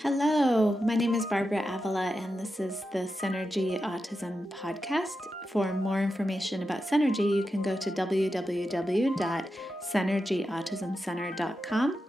Hello, my name is Barbara Avila, and this is the Synergy Autism Podcast. For more information about Synergy, you can go to www.synergyautismcenter.com.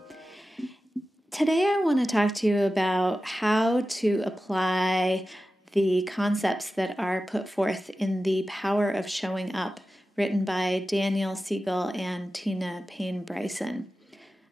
Today, I want to talk to you about how to apply the concepts that are put forth in The Power of Showing Up, written by Daniel Siegel and Tina Payne Bryson.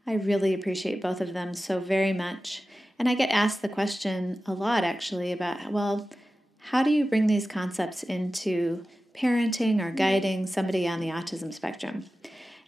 I really appreciate both of them so very much. And I get asked the question a lot actually about, well, how do you bring these concepts into parenting or guiding somebody on the autism spectrum?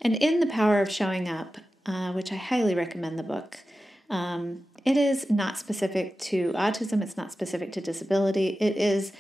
And in The Power of Showing Up, uh, which I highly recommend the book, um, it is not specific to autism, it's not specific to disability. It is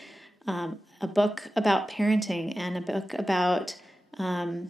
um, a book about parenting and a book about um,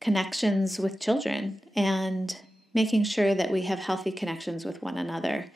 connections with children and making sure that we have healthy connections with one another.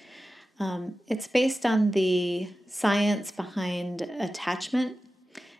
Um, it's based on the science behind attachment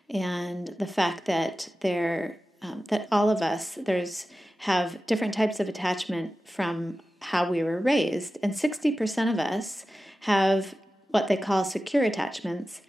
and the fact that there um, that all of us there's have different types of attachment from how we were raised, and 60% of us have what they call secure attachments,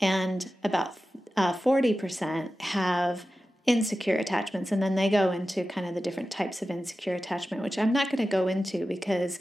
and about uh, 40% have insecure attachments. And then they go into kind of the different types of insecure attachment, which I'm not going to go into because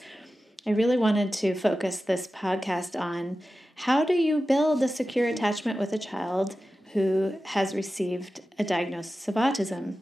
I really wanted to focus this podcast on how do you build a secure attachment with a child who has received a diagnosis of autism,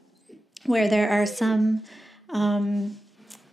where there are some um,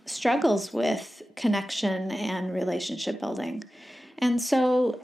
struggles with connection and relationship building. And so,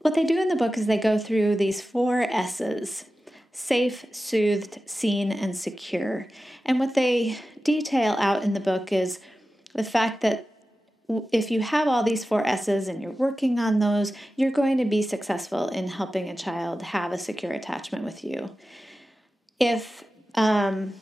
what they do in the book is they go through these four S's safe, soothed, seen, and secure. And what they detail out in the book is the fact that if you have all these four S's and you're working on those, you're going to be successful in helping a child have a secure attachment with you. If, um,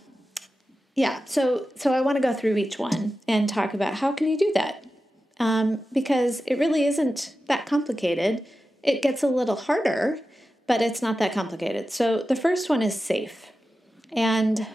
yeah, so so I want to go through each one and talk about how can you do that, um, because it really isn't that complicated. It gets a little harder but it's not that complicated. So the first one is safe. And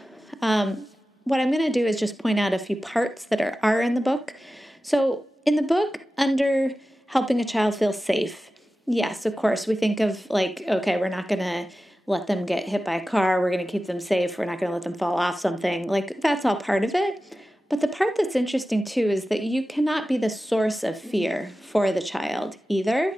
um, what I'm going to do is just point out a few parts that are, are in the book. So in the book, under helping a child feel safe, yes, of course, we think of like, okay, we're not going to let them get hit by a car, we're going to keep them safe, we're not going to let them fall off something. Like, that's all part of it. But the part that's interesting too is that you cannot be the source of fear for the child either.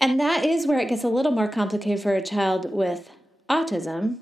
And that is where it gets a little more complicated for a child with autism,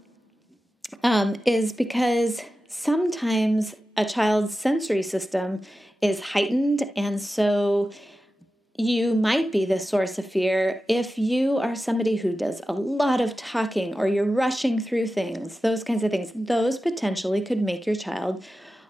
um, is because sometimes a child's sensory system is heightened. And so you might be the source of fear if you are somebody who does a lot of talking or you're rushing through things, those kinds of things. Those potentially could make your child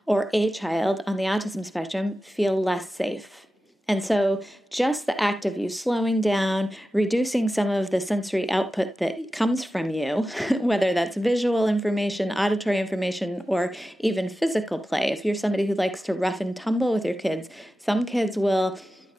or a child on the autism spectrum feel less safe. And so, just the act of you slowing down, reducing some of the sensory output that comes from you, whether that's visual information, auditory information, or even physical play. If you're somebody who likes to rough and tumble with your kids, some kids will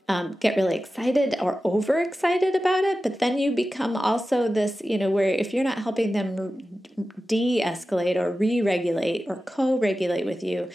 um, get really excited or overexcited about it, but then you become also this, you know, where if you're not helping them de escalate or re regulate or co regulate with you,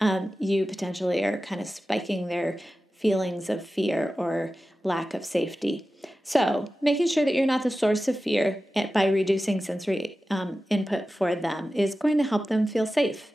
um, you potentially are kind of spiking their feelings of fear or lack of safety. So, making sure that you're not the source of fear by reducing sensory um, input for them is going to help them feel safe.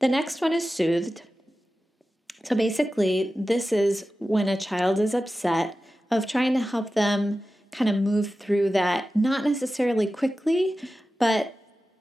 The next one is soothed. So, basically, this is when a child is upset, of trying to help them kind of move through that, not necessarily quickly, but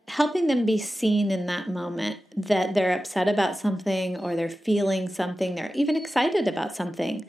helping them be seen in that moment that they're upset about something or they're feeling something, they're even excited about something,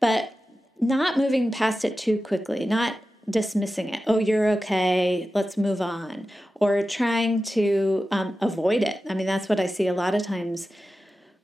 but not moving past it too quickly, not dismissing it. Oh, you're okay, let's move on, or trying to um, avoid it. I mean, that's what I see a lot of times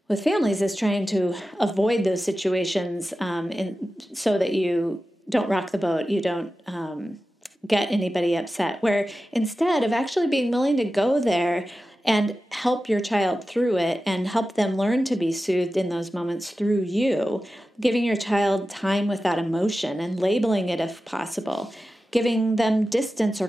with families is trying to avoid those situations um, in, so that you don't rock the boat, you don't. Um, get anybody upset. Where instead of actually being willing to go there and help your child through it and help them learn to be soothed in those moments through you, giving your child time without emotion and labeling it if possible, giving them distance or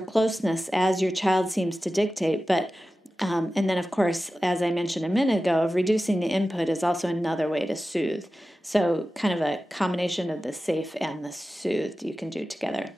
closeness as your child seems to dictate, but um, and then, of course, as I mentioned a minute ago, of reducing the input is also another way to soothe. So, kind of a combination of the safe and the soothed you can do together.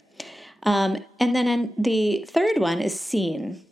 Um, and then the third one is seen.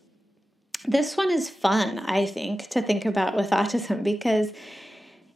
This one is fun, I think, to think about with autism because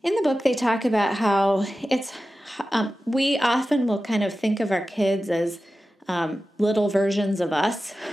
in the book they talk about how it's um, we often will kind of think of our kids as um, little versions of us.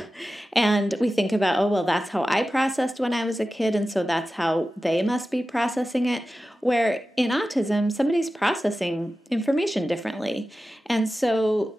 And we think about, oh, well, that's how I processed when I was a kid, and so that's how they must be processing it. Where in autism, somebody's processing information differently. And so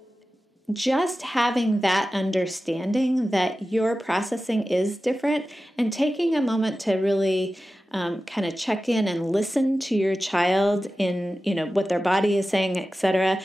just having that understanding that your processing is different and taking a moment to really um, kind of check in and listen to your child in you know what their body is saying etc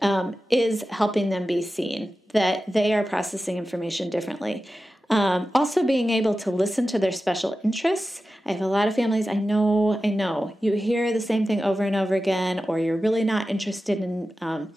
um, is helping them be seen that they are processing information differently. Um, also being able to listen to their special interests. I have a lot of families i know i know you hear the same thing over and over again or you're really not interested in um,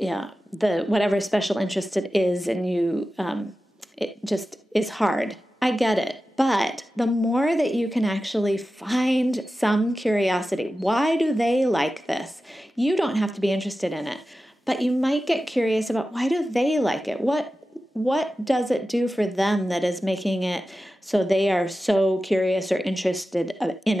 yeah the whatever special interest it is and you um, it just is hard i get it but the more that you can actually find some curiosity, why do they like this? You don't have to be interested in it, but you might get curious about why do they like it? What what does it do for them that is making it so they are so curious or interested in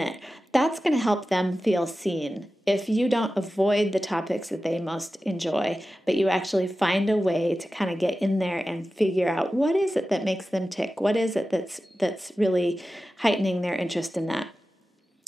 it? That's going to help them feel seen if you don't avoid the topics that they most enjoy, but you actually find a way to kind of get in there and figure out what is it that makes them tick? What is it that's that's really heightening their interest in that?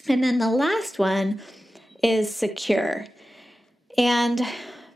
And then the last one is secure. And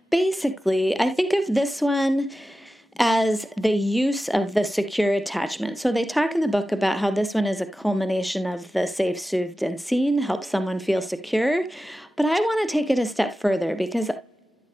basically, I think of this one as the use of the secure attachment. So they talk in the book about how this one is a culmination of the safe, soothed, and seen, help someone feel secure. But I want to take it a step further because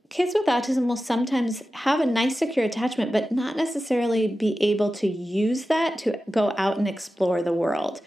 kids with autism will sometimes have a nice secure attachment, but not necessarily be able to use that to go out and explore the world.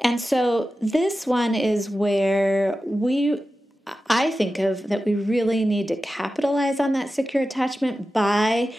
And so this one is where we I think of that we really need to capitalize on that secure attachment by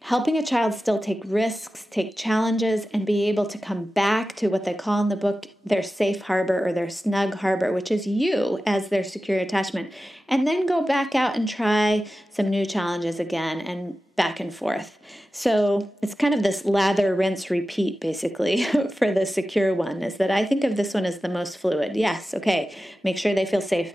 helping a child still take risks, take challenges, and be able to come back to what they call in the book their safe harbor or their snug harbor, which is you as their secure attachment, and then go back out and try some new challenges again and back and forth. So it's kind of this lather, rinse, repeat basically for the secure one is that I think of this one as the most fluid. Yes, okay, make sure they feel safe,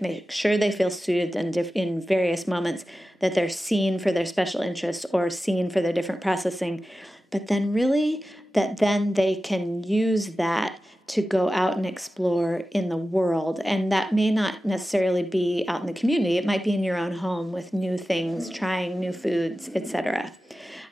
make sure they feel soothed and in various moments that they're seen for their special interests or seen for their different processing. But then, really, that then they can use that to go out and explore in the world. And that may not necessarily be out in the community, it might be in your own home with new things, trying new foods, etc.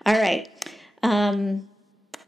All right. Um,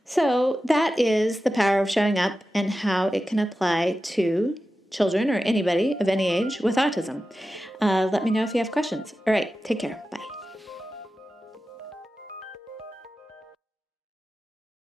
so that is the power of showing up and how it can apply to children or anybody of any age with autism. Uh, let me know if you have questions. All right, take care. Bye.